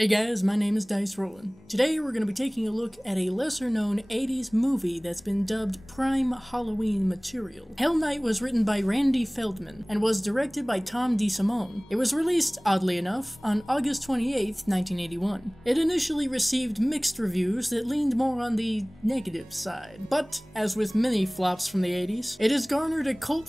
Hey guys, my name is Dice Rollen. Today we're going to be taking a look at a lesser known 80s movie that's been dubbed prime Halloween material. Hell Night was written by Randy Feldman and was directed by Tom DeSimone. It was released, oddly enough, on August 28, 1981. It initially received mixed reviews that leaned more on the negative side. But, as with many flops from the 80s, it has garnered a cult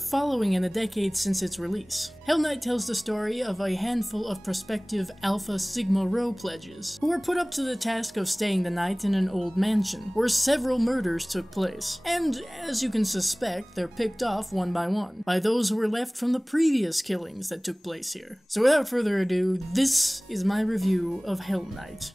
following in the decades since its release. Hell Night tells the story of a handful of prospective Alpha Sigma Rho pledges, who were put up to the task of staying the night in an old mansion, where several murders took place. And, as you can suspect, they're picked off one by one, by those who were left from the previous killings that took place here. So without further ado, this is my review of Hell Night.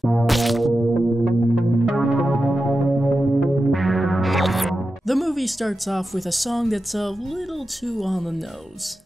The movie starts off with a song that's a little too on the nose.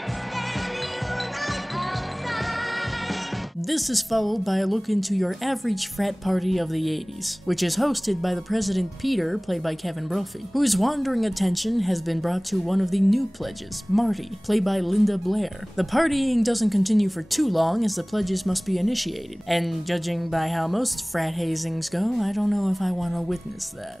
This is followed by a look into your average frat party of the 80s, which is hosted by the president Peter, played by Kevin Brophy, whose wandering attention has been brought to one of the new pledges, Marty, played by Linda Blair. The partying doesn't continue for too long as the pledges must be initiated, and judging by how most frat hazings go, I don't know if I want to witness that.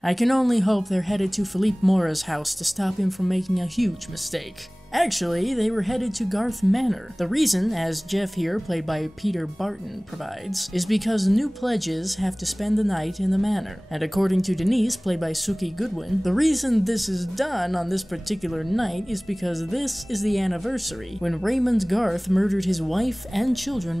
I can only hope they're headed to Philippe Mora's house to stop him from making a huge mistake. Actually, they were headed to Garth Manor. The reason, as Jeff here, played by Peter Barton, provides, is because new pledges have to spend the night in the manor. And according to Denise, played by Suki Goodwin, the reason this is done on this particular night is because this is the anniversary when Raymond Garth murdered his wife and children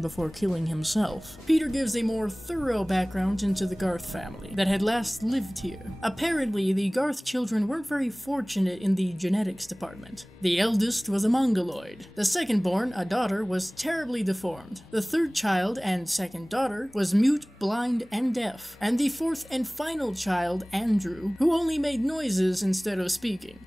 before killing himself. Peter gives a more thorough background into the Garth family that had last lived here. Apparently, the Garth children weren't very fortunate in the genetics department. The eldest eldest was a mongoloid. The second born, a daughter, was terribly deformed. The third child and second daughter was mute, blind, and deaf. And the fourth and final child, Andrew, who only made noises instead of speaking.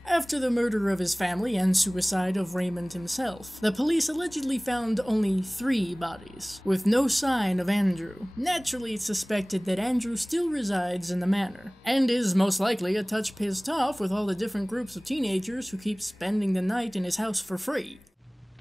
After the murder of his family and suicide of Raymond himself, the police allegedly found only three bodies, with no sign of Andrew. Naturally, it's suspected that Andrew still resides in the manor, and is most likely a touch pissed off with all the different groups of teenagers who keep spending the night in his house for free.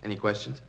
Any questions?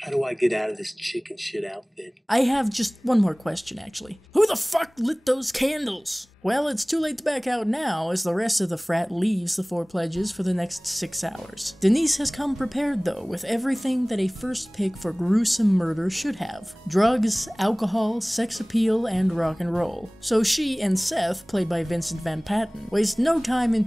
How do I get out of this chicken shit outfit? I have just one more question, actually. Who the fuck lit those candles? Well, it's too late to back out now, as the rest of the frat leaves the four pledges for the next six hours. Denise has come prepared, though, with everything that a first pick for gruesome murder should have. Drugs, alcohol, sex appeal, and rock and roll. So she and Seth, played by Vincent Van Patten, waste no time in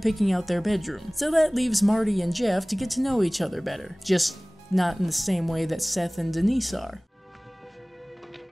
picking out their bedroom. So that leaves Marty and Jeff to get to know each other better. Just not in the same way that Seth and Denise are.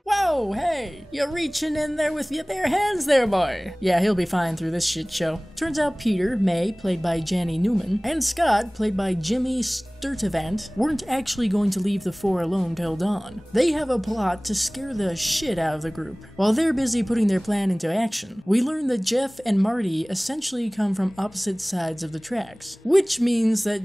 Whoa, hey, you're reaching in there with your bare hands there, boy. Yeah, he'll be fine through this shit show. Turns out Peter, May, played by Jenny Neumann, and Scott, played by Jimmy Sturtevant, weren't actually going to leave the four alone till dawn. They have a plot to scare the shit out of the group. While they're busy putting their plan into action, we learn that Jeff and Marty essentially come from opposite sides of the tracks, which means that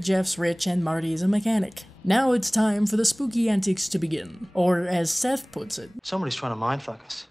Jeff's rich and Marty's a mechanic. Now it's time for the spooky antics to begin. Or as Seth puts it, Somebody's trying to mindfuck us.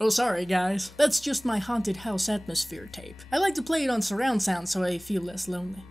Oh, sorry, guys. That's just my haunted house atmosphere tape. I like to play it on surround sound so I feel less lonely.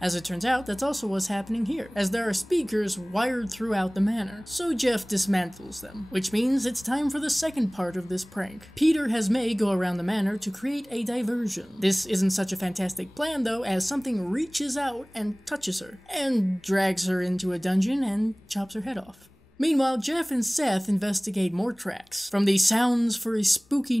As it turns out, that's also what's happening here, as there are speakers wired throughout the manor. So Jeff dismantles them, which means it's time for the second part of this prank. Peter has May go around the manor to create a diversion. This isn't such a fantastic plan though, as something reaches out and touches her, and drags her into a dungeon and chops her head off. Meanwhile, Jeff and Seth investigate more tracks from the Sounds for a Spooky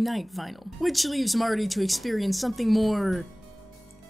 Night vinyl, which leaves Marty to experience something more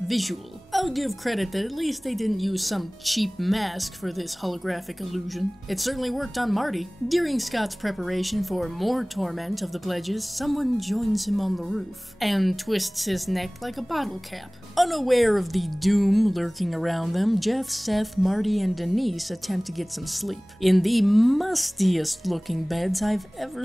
visual. I'll give credit that at least they didn't use some cheap mask for this holographic illusion. It certainly worked on Marty. During Scott's preparation for more torment of the pledges, someone joins him on the roof and twists his neck like a bottle cap. Unaware of the doom lurking around them, Jeff, Seth, Marty, and Denise attempt to get some sleep in the mustiest looking beds I've ever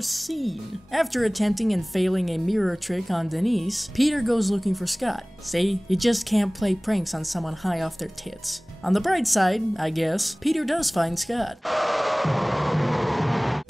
seen. After attempting and failing a mirror trick on Denise, Peter goes looking for Scott. See, you just can't play pranks on someone high off their tits. On the bright side, I guess, Peter does find Scott.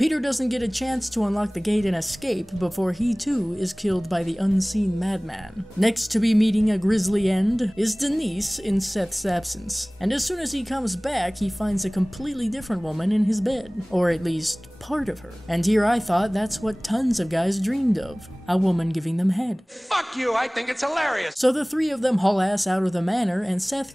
Peter doesn't get a chance to unlock the gate and escape before he too is killed by the unseen madman. Next to be meeting a grisly end is Denise in Seth's absence, and as soon as he comes back, he finds a completely different woman in his bed, or at least part of her. And here I thought that's what tons of guys dreamed of a woman giving them head. Fuck you, I think it's hilarious. So the three of them haul ass out of the manor, and Seth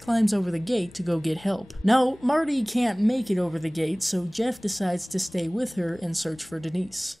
climbs over the gate to go get help. No, Marty can't make it over the gate, so Jeff decides to stay with her and search for Denise.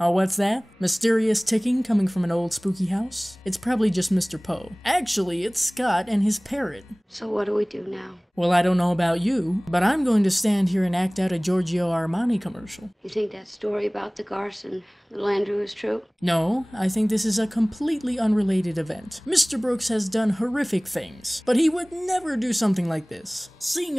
Oh, what's that? Mysterious ticking coming from an old spooky house? It's probably just Mr. Poe. Actually, it's Scott and his parrot. So what do we do now? Well, I don't know about you, but I'm going to stand here and act out a Giorgio Armani commercial. You think that story about the Garson, the Landru is true? No, I think this is a completely unrelated event. Mr. Brooks has done horrific things, but he would never do something like this. Seeing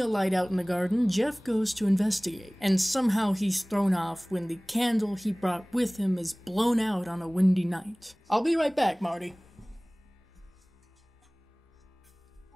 a light out in the garden, Jeff goes to investigate, and somehow he's thrown off when the candle he brought with him is blown out on a windy night. I'll be right back, Marty.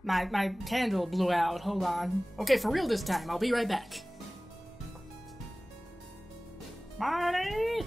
My, my candle blew out. Hold on. Okay, for real this time. I'll be right back. Marty!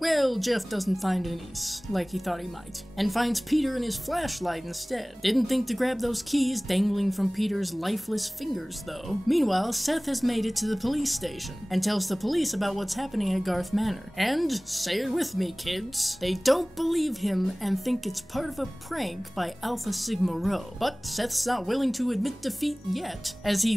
Well, Jeff doesn't find Denise, like he thought he might, and finds Peter and his flashlight instead. Didn't think to grab those keys dangling from Peter's lifeless fingers, though. Meanwhile, Seth has made it to the police station, and tells the police about what's happening at Garth Manor. And, say it with me, kids, they don't believe him and think it's part of a prank by Alpha Sigma Rho. But Seth's not willing to admit defeat yet, as he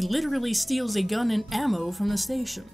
literally steals a gun and ammo from the station.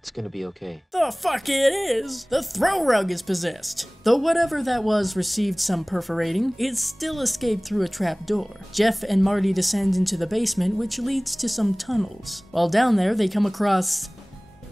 It's gonna be okay. The fuck it is! The throw rug is possessed! Though whatever that was received some perforating, it still escaped through a trap door. Jeff and Marty descend into the basement, which leads to some tunnels. While down there, they come across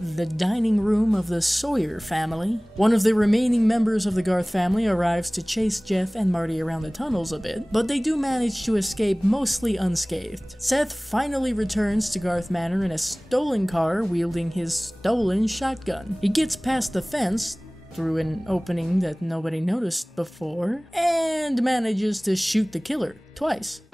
the dining room of the Sawyer family. One of the remaining members of the Garth family arrives to chase Jeff and Marty around the tunnels a bit, but they do manage to escape mostly unscathed. Seth finally returns to Garth Manor in a stolen car wielding his stolen shotgun. He gets past the fence, through an opening that nobody noticed before, and manages to shoot the killer twice.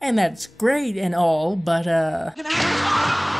And that's great and all, but uh.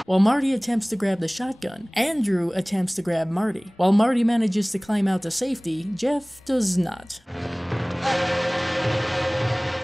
While Marty attempts to grab the shotgun, Andrew attempts to grab Marty. While Marty manages to climb out to safety, Jeff does not.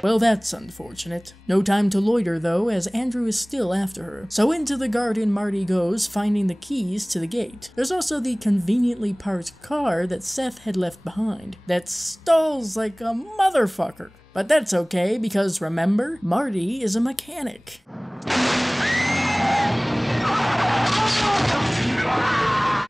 Well, that's unfortunate. No time to loiter, though, as Andrew is still after her. So into the garden Marty goes, finding the keys to the gate. There's also the conveniently parked car that Seth had left behind, that stalls like a motherfucker. But that's okay, because remember, Marty is a mechanic.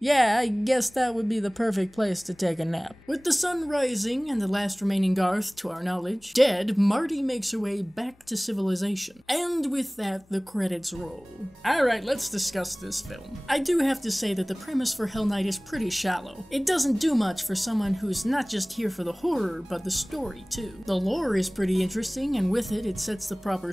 Yeah, I guess that would be the perfect place to take a nap. With the sun rising and the last remaining Garth, to our knowledge, dead, Marty makes her way back to civilization. And with that, the credits roll. Alright, let's discuss this film. I do have to say that the premise for Hell Night is pretty shallow. It doesn't do much for someone who's not just here for the horror, but the story too. The lore is pretty interesting, and with it, it sets the proper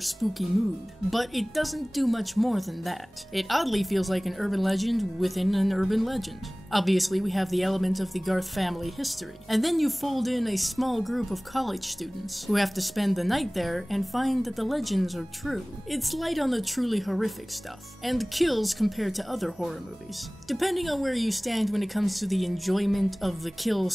spooky mood. But it doesn't do much more than that. It oddly feels like an urban legend within an urban legend legend. Obviously, we have the element of the Garth family history. And then you fold in a small group of college students who have to spend the night there and find that the legends are true. It's light on the truly horrific stuff, and kills compared to other horror movies. Depending on where you stand when it comes to the enjoyment of the kills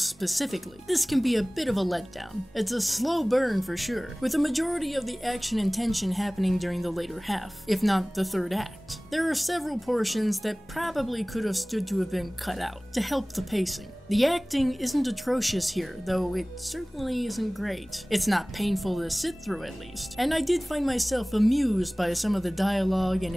specifically, this can be a bit of a letdown. It's a slow burn for sure, with a majority of the action and tension happening during the later half, if not the third act. There are several portions that probably could have stood to have been cut out to help the pacing. The acting isn't atrocious here, though it certainly isn't great. It's not painful to sit through at least, and I did find myself amused by some of the dialogue and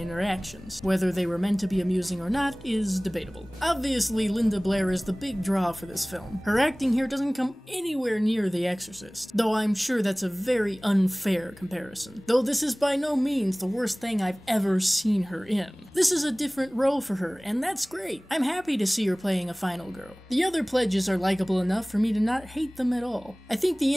interactions. Whether they were meant to be amusing or not is debatable. Obviously, Linda Blair is the big draw for this film. Her acting here doesn't come anywhere near The Exorcist, though I'm sure that's a very unfair comparison. Though this is by no means the worst thing I've ever seen her in. This is a different role for her, and that's great. I'm happy to see her playing a final girl. The other their pledges are likable enough for me to not hate them at all. I think the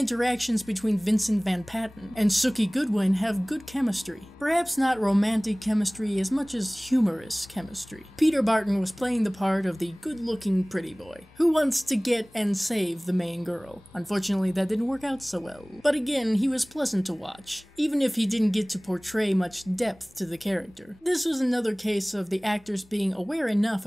interactions between Vincent Van Patten and Suki Goodwin have good chemistry. Perhaps not romantic chemistry as much as humorous chemistry. Peter Barton was playing the part of the good-looking pretty boy, who wants to get and save the main girl. Unfortunately, that didn't work out so well. But again, he was pleasant to watch, even if he didn't get to portray much depth to the character. This was another case of the actors being aware enough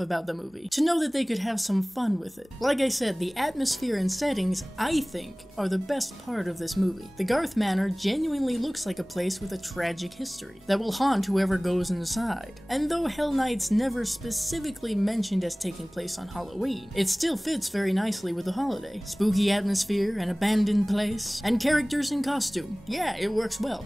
about the movie to know that they could have some fun with it. Like I said, the atmosphere and settings, I think, are the best part of this movie. The Garth Manor genuinely looks like a place with a tragic history that will haunt whoever goes inside. And though Hell Night's never specifically mentioned as taking place on Halloween, it still fits very nicely with the holiday. Spooky atmosphere, an abandoned place, and characters in costume. Yeah, it works well.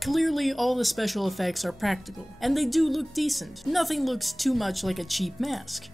Clearly, all the special effects are practical, and they do look decent. Nothing looks too much like a cheap mask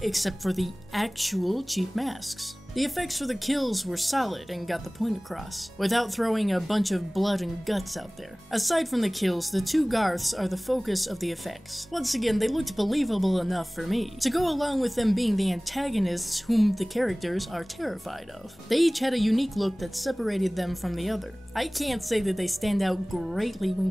except for the actual cheap masks. The effects for the kills were solid and got the point across, without throwing a bunch of blood and guts out there. Aside from the kills, the two Garths are the focus of the effects. Once again, they looked believable enough for me, to go along with them being the antagonists whom the characters are terrified of. They each had a unique look that separated them from the other. I can't say that they stand out greatly when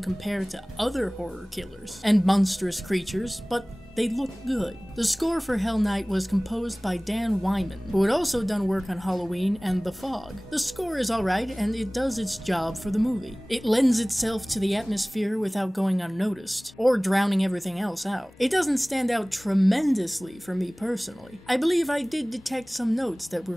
compared to other horror killers and monstrous creatures, but they look good. The score for Hell Night was composed by Dan Wyman, who had also done work on Halloween and The Fog. The score is alright and it does its job for the movie. It lends itself to the atmosphere without going unnoticed, or drowning everything else out. It doesn't stand out tremendously for me personally. I believe I did detect some notes that were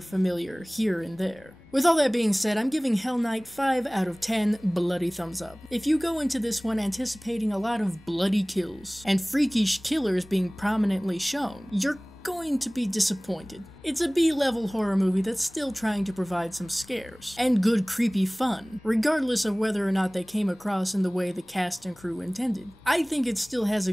familiar here and there. With all that being said, I'm giving Hell Night 5 out of 10 bloody thumbs up. If you go into this one anticipating a lot of bloody kills and freakish killers being prominently shown, you're going to be disappointed. It's a B-level horror movie that's still trying to provide some scares, and good creepy fun, regardless of whether or not they came across in the way the cast and crew intended. I think it still has a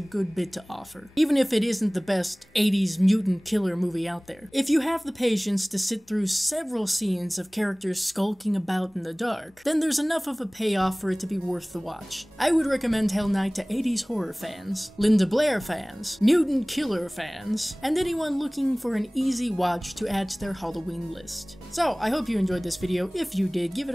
good bit to offer, even if it isn't the best 80s mutant killer movie out there. If you have the patience to sit through several scenes of characters skulking about in the dark, then there's enough of a payoff for it to be worth the watch. I would recommend Hell Night to 80s horror fans, Linda Blair fans, mutant killer fans, and anyone looking for an easy watch to add to their Halloween list. So, I hope you enjoyed this video. If you did, give it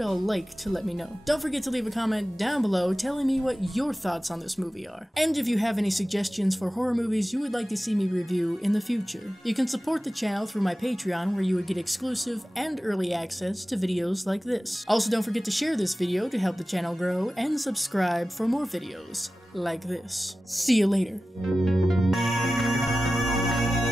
a like to let me know. Don't forget to leave a comment down below telling me what your thoughts on this movie are. And if you have any suggestions for horror movies you would like to see me review in the future, you can support the channel through my Patreon where you would get exclusive and early access to videos like this. Also, don't forget to share this video to help the channel grow and subscribe for more videos like this. See you later.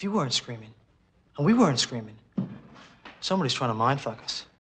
If you weren't screaming, and we weren't screaming, somebody's trying to mindfuck us.